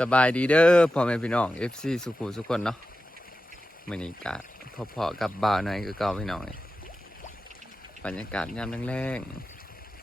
สบายดีเด้อพ่อแม่พี่น้อง FC สุขุสุกคนเนาะมื้อนี้กะพอๆกับบ่าวหน่อยคือเก่าพี่น้องเลยบรรยากาศยามแรง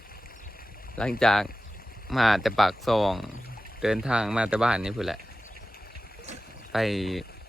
ๆหลังจากมาแต่ปากซองเดินทางมาแต่บ้านนี่พุ่นแหละ ไป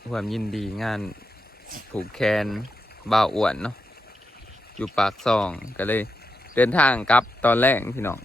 ร่วมยินดีงานผูกแคนบ่าวอ้วนเนาะอยู่ปากซองก็เลย เดินทางกลับตอนแรกพี่น้อง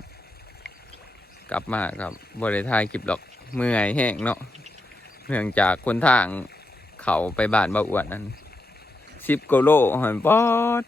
กลับมาครับบริทายคลิปหรอก เมื่อยแห้งเนาะเนื่องจากคนทางเขาไปบ้านบ่าอวนนั้นสิบกิโลหันปอด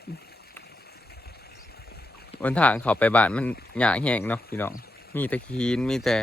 คนทางเขาไปบ้านมันหยาแห้งเนาะพี่น้อง มีแต่คีนมีแต่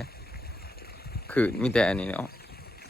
ขืนมีแต่อันนี้เนาะ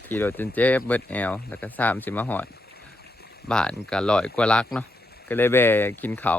ขี่รถจนเจ็บเบิดแอลแล้วก็สามสิมาหอดบ้านก็ลอยกว่าลักเนาะก็เลยแบกินเขา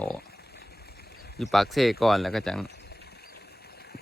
อยู่ปากเซก่อนแล้วก็จัง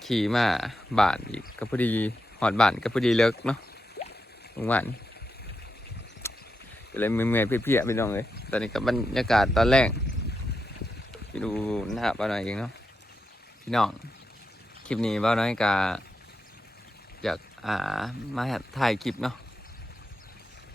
ขี่มาบ้านอีกก็พอดี หอดบ้านก็พอดีเลิกเนาะทุกวันก็เลยเมื่อยๆเพียๆไปน้องเลยตอนนี้กับบรรยากาศตอนแรกไปดูหน้าบ้านหน่อยเองเนาะพี่น้องคลิปนี้บ้านน้อยกาอยากอ่ามาถ่ายคลิปเนาะ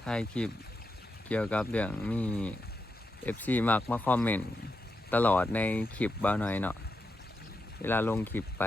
ถ่ายคลิปเกี่ยวกับเรื่องมี FC มักมาคอมเมนต์ตลอดในคลิปบ้านน้อยเนาะเวลาลงคลิปไป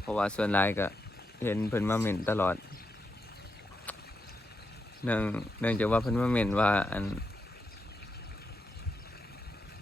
เพราะว่าส่วนหลายก็ เห็นเพิ่นมาเม่นตลอด เนื่องเนื่องจากว่าเพิ่นมาเม่นว่าอัน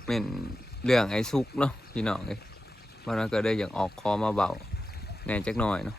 เม่นเรื่องไอ้ซุกเนาะพี่น้องเอ้ยวันนั้นก็ได้อย่ากออกคอมาเบาแหน่จักหน่อยเนาะ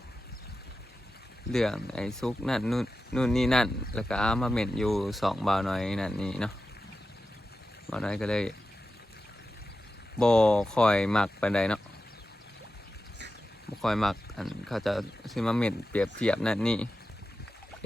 เรื่องไอ้ซุกนั่นนู่นนู่นนี่นั่น แล้วก็อามาเม่นอยู่สองเบาหน่อยนั่นนี่เนาะเบาหน่อยก็เลยบคอยหมักไปานใดเนาะ บคอยมักอันเขาจะซิมาเมนเปรียบเทียบนั่นนี่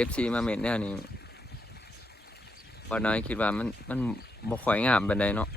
FC มาเมนแนวนี้บ่น้อยคิดว่ามันมันบ่ค่อยงามปานใดเนาะ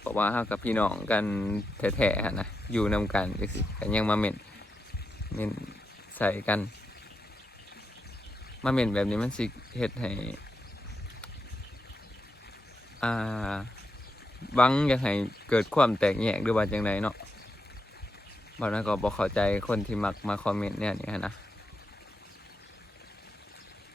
เพราะว่าเฮากับพี่น้องกันแท้ๆหั้นนะอยู่นำกันจังซี่ก็ยังมาเมนเมนใส่กัน มาเมนแบบนี้มันสิเฮ็ดให้อ่าหวังอยากให้เกิดความแตกแยกหรือว่าจังไดเนาะ บางนั้นก็บอกเข้าใจคนที่มักมาคอมเมนต์เนี่ยนี่นะ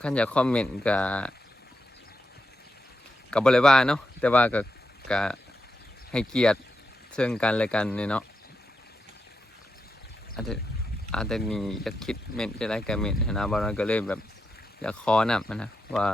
ขันอยากคอมเมนต์กับกับบริวาเนาะแต่ว่ากับกับให้เกียรติซึ่งกันและกันเนี่ยเนาะอาจจะอาจจะมีอยากคิดเมนจะได้กับเม้นนะบางนั้นก็เลยแบบอยากขอนำนะว่า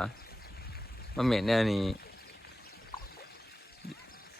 มาเมนเนี่ยนี้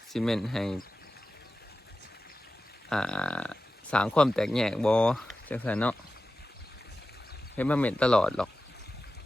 ซีเมนต์ให้ อ่าสางความแตกแยกบอจังสันเนาะให้มาเม็นตลอดหรอก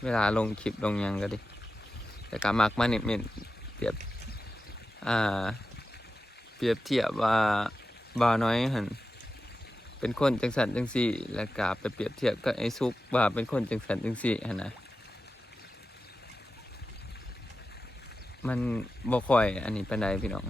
เวลาลงคลิปลงยังก็ดิแต่การมักมาเนี่ยเม็นเปรียบอ่า เปรียบเทียบว่าบาน้อยหันเป็นคนจังสันจังสี่ แล้วกาไปเปรียบเทียบกับไอ้ซุกว่าเป็นคนจังสันจังสี่หันนะมันบ่ค่อยอันนี้ป็นไรพี่น้อง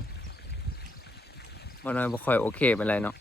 บ่น้อยบ่ค่อยโอเคเป็นไรเนาะ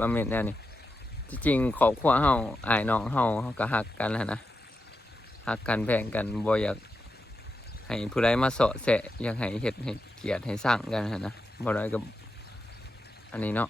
ว่าเม็ดแน่นี่ที่จริงครอบครัวเฮาอายน้องเฮาเฮาก็ฮักกันแหละนะฮักกันแพงกันบ่อยากให้ผู้ใดมาเสาะแสะอยากให้เฮ็ดให้เกียรติให้สร้างกันหั้นนะบ่น้อยกับอันนี้เนาะ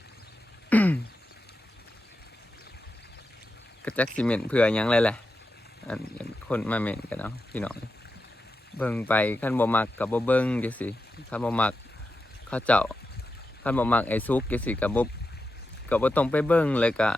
กระจักซีเมนต์เพื่อยังไรแหละอันนคนมาเมนกันเนาะพี่น้องเบิ่งไปขั้นบ่มักกับบ่เบิ่งจังซี่ขั้นบ่มักเขาเจ้า ขันบ่มักไอ้ซุกจังซี่กับบ่ก็บ่ต้องไปเบิ่งเลยก็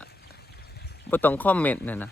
บ่ต้องคอมเมนต์นั่นนะ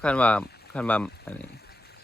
ขันว่าขันว่าอันนี้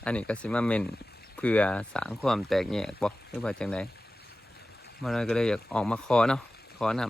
อันนี้ก็สิมาเมนเพื่อสร้างความแตกแยกบ่หรือว่าจังไดมันก็เลยอยากออกมาขอเนาะขอน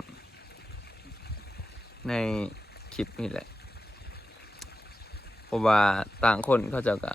ำในคลิปนี่แหละเพราะว่าต่างคนเขาเจ้าก็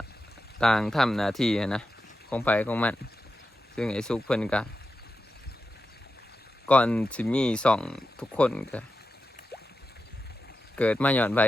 ต่างทำหน้าที่นะของไผของมัน ซึ่งไอ้ซุกเพิ่นก็ ก่อนสิมีสองทุกคนก็เกิดมาหย่อนไป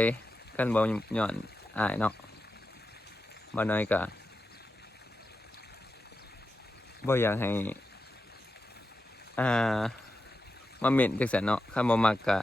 กันบ่หย่อนอายเนาะบ่น้อยก็บ่อยากให้ อ่า มาเม่นจังซั่นเนาะคันบ่มักก็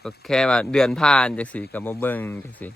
ก็แค่ว่าเดือนผ่านจังซี่ก็บ่เบิ่งจังซี่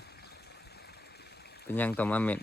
เป็นยังต้องมาเม่น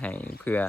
ให้เพื่อ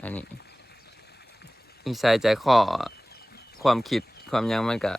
อันนี้นิสัยใจคอ ความคิดความยังมันก็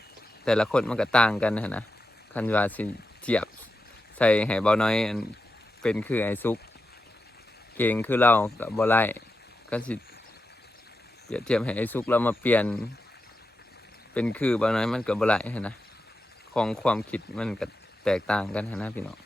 แต่ละคนมันก็ต่างกันนะนะคันว่าสิเทียบใส่ให้เบาน้อยอันเป็นคือไอ้ซุก เก่งคือเรากับบอไล่ก็สิเปรียบเทียบให้ไอ้ซุกเรามาเปลี่ยน เป็นคือเบาน้อยมันกับบอไล่หั้นนะของความคิดมันก็แตกต่างกันนะพี่น้อง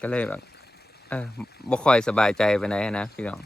ก็เลยแบบเออบ่ค่อยสบายใจไปไหนนะพี่น้อง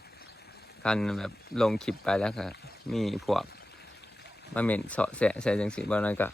คันแบบลงคลิปไปแล้วก็มีพวกมาเหม็นเสาะแสะใส่จังสีบ่น้อยก็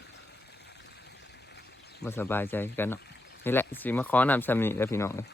บ่สบายใจกันเนาะนี่แหละสิมาขอนำสำนีแล้วพี่น้องเอ้ย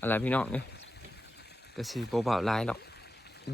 อะไรพี่น้องเอ้ยก็สิบ่เบาลายหรอก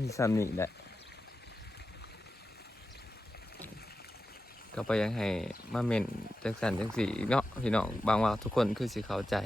มีสำนีแหละก็ไปยังให้มาเหม็นจังสันจังสีเนาะพี่น้องบางว่าทุกคนคือสิเข้าใจ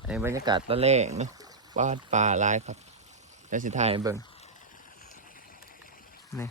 อันนี้บรรยากาศตอนแรกเนาะวาดป่าลายครับ แล้วสิถ่ายเบิ่งนี่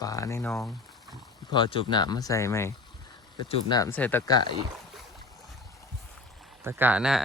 ปลาในน้อง พอจุบหนามมาใส่ไหมจะจุบหนามใส่ตะกะอีก ตะกะหน้า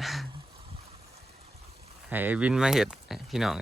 ให้วินมาเห็ดพี่น้อง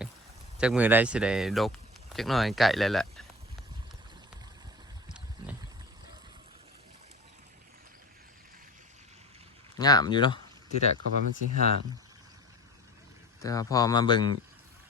จากมือได้สิได้ดกจักหน่อยไก่เลยแหละนี่งามอยู่เนาะ ที่แรกเขาว่ามันสิห่าง แต่ว่าพอมาเบิ่ง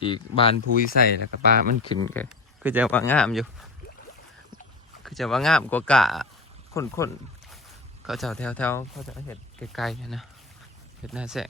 อีกบานพูยใส่แล้วก็ปลามันขึ้นก็คือจะว่างามอยู่ คือจะว่างามกว่ากะคนคนๆเขาจะเอาแถวแถวๆเขาจะเห็ดไกลๆนะเห็ดหน้าแสง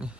นี่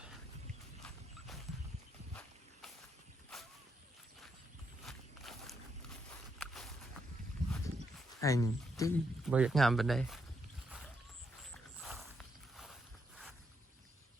ไอ้นี่จี้บอยากงามบันได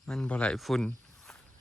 มันบ่ไหลฝุ่น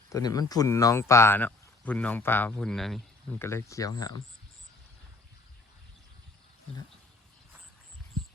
ตัวนี้มันฝุ่นน้องปลาเนาะฝุ่นน้องปลาฝุ่นอันนี้มันก็เลยเขียวงาม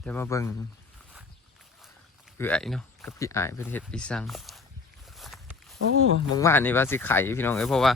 เดี๋ยวมาเบิ่งเอื่อยเนาะกับพี่อายเป็นเห็ดอีสังโอ้มองว่านี่ว่าสิไข่พี่น้องเอ้ยเพราะว่า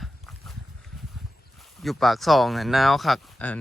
อยู่ปากซองอะหนาวคักอัน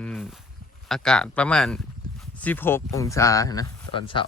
อากาศประมาณ16องศานะตอนเช้า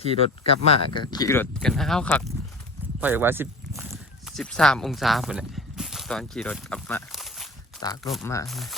ขี่รถกลับมาก็ขี่รถกันห้าวคักเพราะว่า10 13องศาฝนเลยตอนขี่รถกลับมาตากลมมากนะ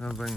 มาเบิ่ง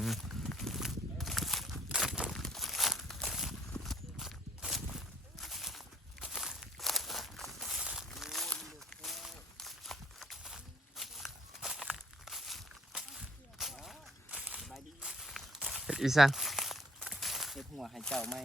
เฮ็ดอีสังเฮ็ดหัวให้เจ้าไม่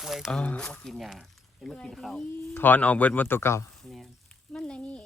กล้วยอ๋อสูมากินหญ้าให้มากินข้าวถอนออกเบิดหมดตัวเก่าแม่นมันอะไรนี่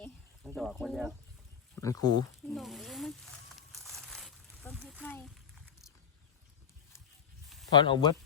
มันจะออกคนเดียวมันคูมันดอกเองมันต้นเฮ็ดไม้ถอนออกเบิด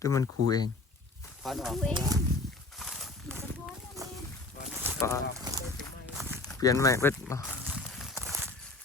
ก็มันคูเองควันออกตัวเองมันกระท้อนนั่นเองปลาเปลี่ยนใหม่เบิดเนาะ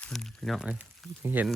อืมพี่น้องเอ้ยเห็น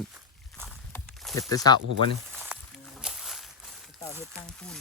เห็ดแต่เช้าผมวันนี้เจ้าเฮ็ดตั้งพูน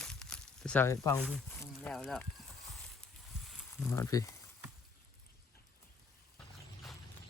แต่เช้าเห็ดฟังพี่อืมแล้วแล้วนอนพี่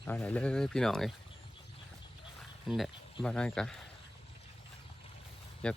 เอาไหนเลยพี่น้องเอ้ยนั่นแหละบ้านนั่นกะอยาก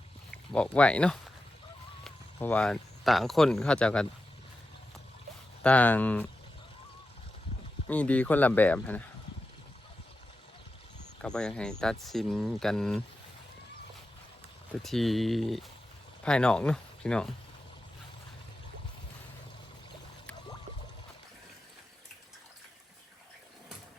บอกไหวเนาะเพราะว่าต่างคนเข้าใจกันต่างมีดีคนละแบบหั้นนะก็ไปให้ตัดสินกัน แต่ทีภายนอกเนาะพี่น้อง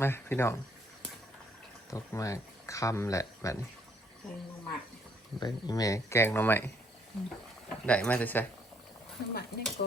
มาพี่น้อง ตกมาคำแหละแบบนี้เออหมักเป็นอีเมลแกงหน่อใหม่ได้มาแต่ใส่หมักนี่ก็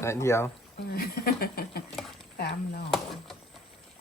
ใส่เดียวตามหนอ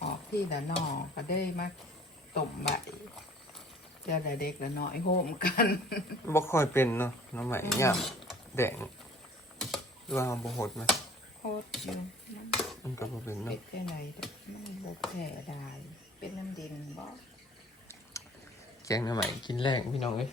ออกที่ละหนอก็ได้มาต้มใบ เจะละเด็กละน้อยโฮมกันบ่ค่อยเป็นเนาะหน่อใหม่ยามแดงหรือว่าเราบ่หดไหมโคตรอยู่มันมันก็บ่เป็นเป็เนาะดแค่ไหนมันบกแผ่ได้ เป็นน้ำดินบ่แกงหน่อใหม่กินแรงพี่น้องเอ้ย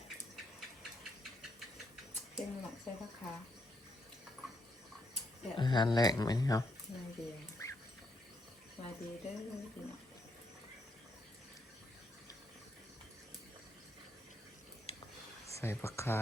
เป็นหลักใส่ราคาอาหารแรงไหมครับลายเดียวลายเดียวได้เลยพี่น้อง ใส่ปลาคา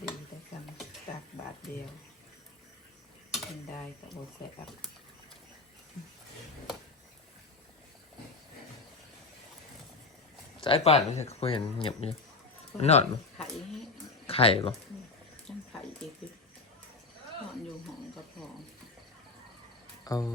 ดีแต่กำไงตักบาทเดียวเมันได้ก็โอเคแสบสายป่านไม่ใช่ก็เห็นเงียบอยู่นอนบ่ไข่ไข่บ่ เออ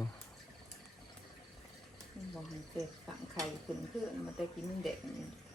บอกให้เกิดสั่งไข่ขึ้นเพื่อนมาแต่กินเด็ก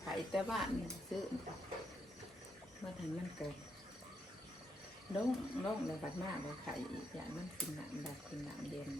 ไข่แต่บ้านนี่ซื้อมาทันมันเกิดลงลงแล้วบัดมากเลยไข่อีกอย่างมันกินหนังแบบกินหนังเด่น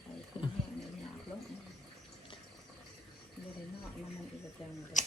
ไข่ขึ้นแห้งในหนักลงไม่ได้นอกมันมันอีกจังเลย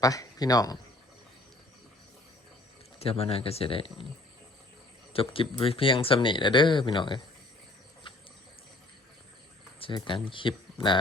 ไปพี่น้องเดี๋ยวมานานก็จะได้ จบคลิปไว้เพียงสำนีแล้วเด้อพี่น้องเอ้ยเจอกันคลิปหน้า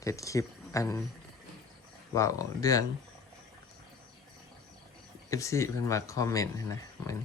เก็ดคลิปอันว่าเรื่อง FC เพิ่นมาคอมเมนต์ให้นะเหมือน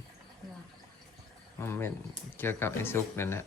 คอมเมนต์เกี่ยวกับไอ้ซุกนั่นแหละ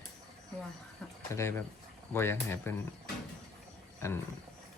ก็เลยแบบบ่อยากให้เป็นอัน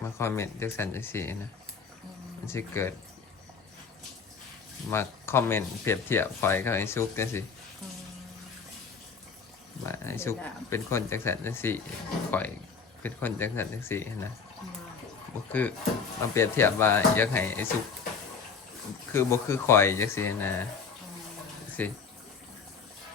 มาคอมเมนต์จักสันจักสีนะ มมันสิเกิด มาคอมเมนต์เปรียบเทียบคอยกับไอ้ซุกจังสิอืมว่าไอ้ซุกเป็นคนจักสันจักสีคอยเป็นคนจักสันจักสีนะว่าบ่คือมาเปรียบเทียบว่าอยากให้ไอ้ซุก คือบ่คือคอยจักสินะอืมสิ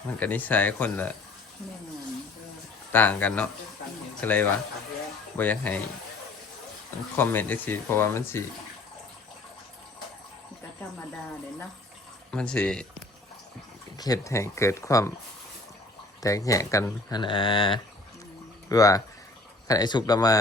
มันก็นิสัยคนละแม่นว่าต่างกันเนาะก็เลยว่าบ่อยากให้คอมเมนต์จักสิเพราะว่ามันสิมันก็ ธรรมดาเลยเนาะมันสิเหตุให้เกิดความแตกแยกกันหั้นนะอืมหรือว่าคันไอซุกเรามา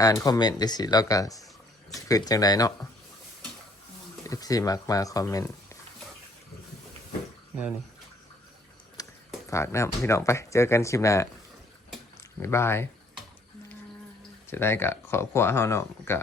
อ่านคอมเมนต์จังสิเราก็เกิดจังไดเนาะ FC มักมาคอมเมนต์แนวนี้ฝากน้ำพี่น้องไป เจอกันคลิปหน้าบ๊ายบายจะได้กะขอบครัวเฮาเนาะกะ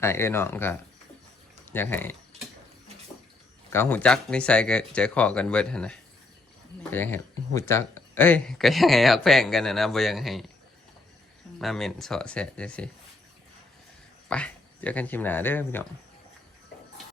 ไอายเอ้ยน้องกะ อยากให้กะหูจักนิสัยก็ใจคอกันเบิดหั่นนะก็อยังให้หูจัก เอ้ยก็อยังให้ฮักแพงกันนะนะบ่อยังให้มาเม่นเสาะแสะจังซี่ไปเจอกันคลิปหน้าเด้อพี่น้อง